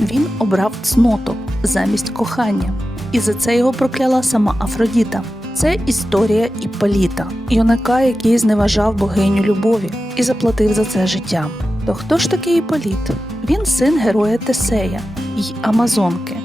Він обрав цноту замість кохання, і за це його прокляла сама Афродіта. Це історія Іпполіта, юнака, який зневажав богиню любові і заплатив за це життям. То хто ж такий Іпполіт? Він син героя Тесея й Амазонки.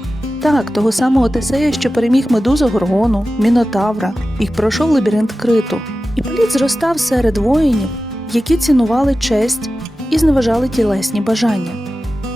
Так, того самого Тесея, що переміг медузу Горгону, Мінотавра і пройшов лабіринт криту. Іпполіт зростав серед воїнів, які цінували честь і зневажали тілесні бажання.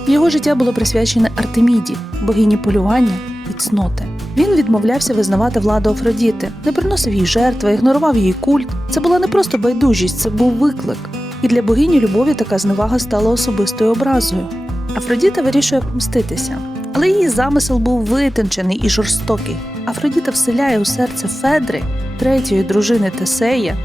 Його життя було присвячене Артеміді, богині полювання і цноти. Він відмовлявся визнавати владу Афродіти, не приносив їй жертви, ігнорував її культ. Це була не просто байдужість, це був виклик. І для богині любові така зневага стала особистою образою. Афродіта вирішує помститися, але її замисел був витончений і жорстокий. Афродіта вселяє у серце Федри, третьої дружини Тесея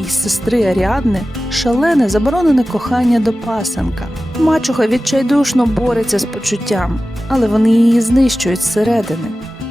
і сестри Аріадни, шалене заборонене кохання до пасенка. Мачуха відчайдушно бореться з почуттям, але вони її знищують зсередини.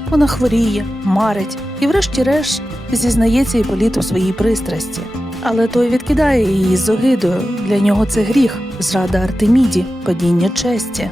Вона хворіє, марить і, врешті-решт, зізнається Іполіту в своїй пристрасті. Але той відкидає її з огидою. Для нього це гріх, зрада Артеміді, падіння честі.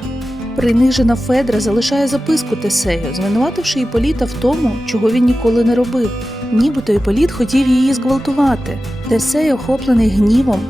Принижена Федра залишає записку Тесею, звинувативши Іполіта в тому, чого він ніколи не робив. Нібито Іполіт хотів її зґвалтувати. Тесей, охоплений гнівом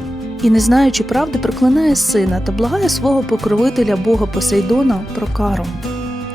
і, не знаючи правди, проклинає сина та благає свого покровителя бога Посейдона про кару.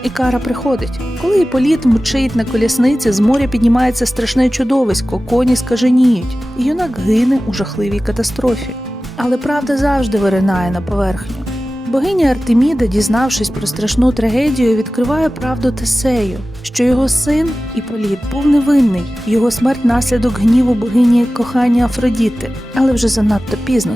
І кара приходить. Коли Іполіт мчить на колісниці, з моря піднімається страшне чудовисько, коні скаженіють, і юнак гине у жахливій катастрофі. Але правда завжди виринає на поверхню. Богиня Артеміда, дізнавшись про страшну трагедію, відкриває правду Тесею, що його син Іполіт був невинний, його смерть наслідок гніву богині кохання Афродіти, але вже занадто пізно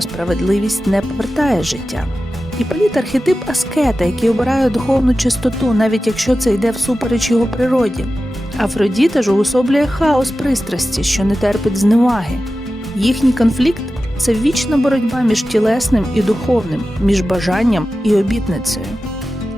справедливість не повертає життя. Іполіт архетип аскета, який обирає духовну чистоту, навіть якщо це йде всупереч його природі. Афродіта ж уособлює хаос пристрасті, що не терпить зневаги. Їхній конфлікт це вічна боротьба між тілесним і духовним, між бажанням і обітницею.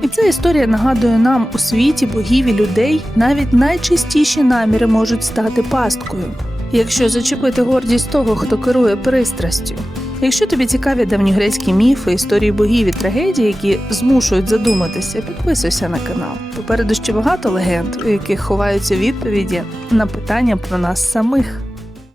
І ця історія нагадує нам у світі богів і людей навіть найчистіші наміри можуть стати пасткою, якщо зачепити гордість того, хто керує пристрастю. Якщо тобі цікаві давньогрецькі міфи, історії богів і трагедії, які змушують задуматися, підписуйся на канал. Попереду ще багато легенд, у яких ховаються відповіді на питання про нас самих.